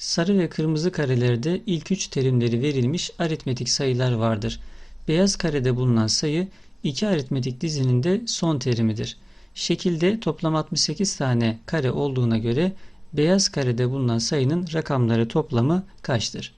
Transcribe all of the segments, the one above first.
Sarı ve kırmızı karelerde ilk üç terimleri verilmiş aritmetik sayılar vardır. Beyaz karede bulunan sayı iki aritmetik dizinin de son terimidir. Şekilde toplam 68 tane kare olduğuna göre beyaz karede bulunan sayının rakamları toplamı kaçtır?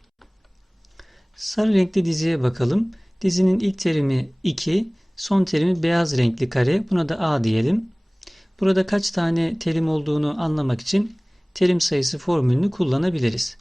Sarı renkli diziye bakalım. Dizinin ilk terimi 2, son terimi beyaz renkli kare. Buna da A diyelim. Burada kaç tane terim olduğunu anlamak için terim sayısı formülünü kullanabiliriz.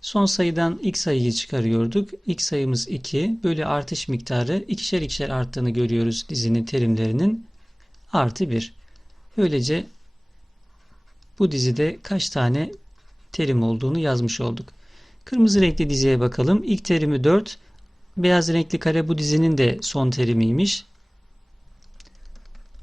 Son sayıdan ilk sayıyı çıkarıyorduk. İlk sayımız 2. Böyle artış miktarı ikişer ikişer arttığını görüyoruz dizinin terimlerinin. Artı 1. Böylece bu dizide kaç tane terim olduğunu yazmış olduk. Kırmızı renkli diziye bakalım. İlk terimi 4. Beyaz renkli kare bu dizinin de son terimiymiş.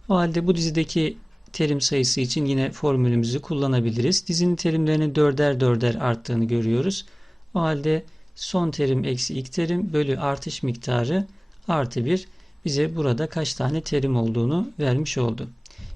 O halde bu dizideki terim sayısı için yine formülümüzü kullanabiliriz. Dizinin terimlerinin dörder dörder arttığını görüyoruz. O halde son terim eksi ilk terim bölü artış miktarı artı 1 bize burada kaç tane terim olduğunu vermiş oldu.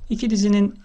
İki dizinin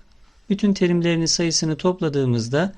bütün terimlerinin sayısını topladığımızda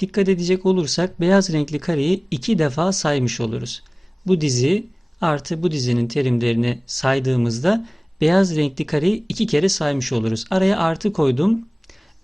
dikkat edecek olursak beyaz renkli kareyi iki defa saymış oluruz. Bu dizi artı bu dizinin terimlerini saydığımızda beyaz renkli kareyi iki kere saymış oluruz. Araya artı koydum.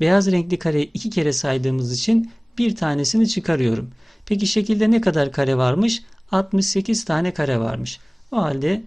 Beyaz renkli kareyi iki kere saydığımız için bir tanesini çıkarıyorum. Peki şekilde ne kadar kare varmış? 68 tane kare varmış. O halde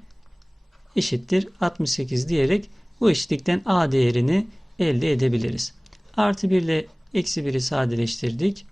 eşittir 68 diyerek bu eşitlikten A değerini elde edebiliriz. Artı 1 ile eksi 1'i sadeleştirdik.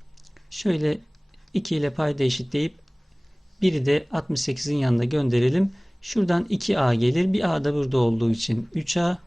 Şöyle 2 ile payda eşitleyip 1'i de 68'in yanına gönderelim. Şuradan 2a gelir. Bir a da burada olduğu için 3a.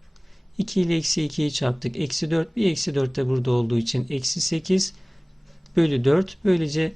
2 ile eksi 2'yi çarptık. Eksi 4. Bir eksi 4 de burada olduğu için eksi 8 bölü 4. Böylece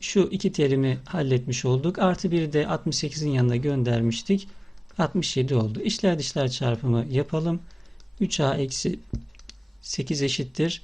şu iki terimi halletmiş olduk. Artı 1'i de 68'in yanına göndermiştik. 67 oldu. İşler dışlar çarpımı yapalım. 3a eksi 8 eşittir.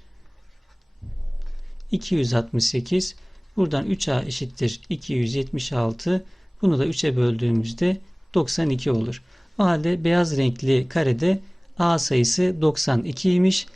268. Buradan 3a eşittir 276. Bunu da 3'e böldüğümüzde 92 olur. O halde beyaz renkli karede A sayısı 92'ymiş.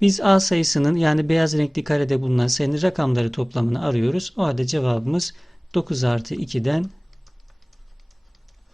Biz A sayısının yani beyaz renkli karede bulunan sayının rakamları toplamını arıyoruz. O halde cevabımız 9 artı 2'den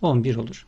11 olur.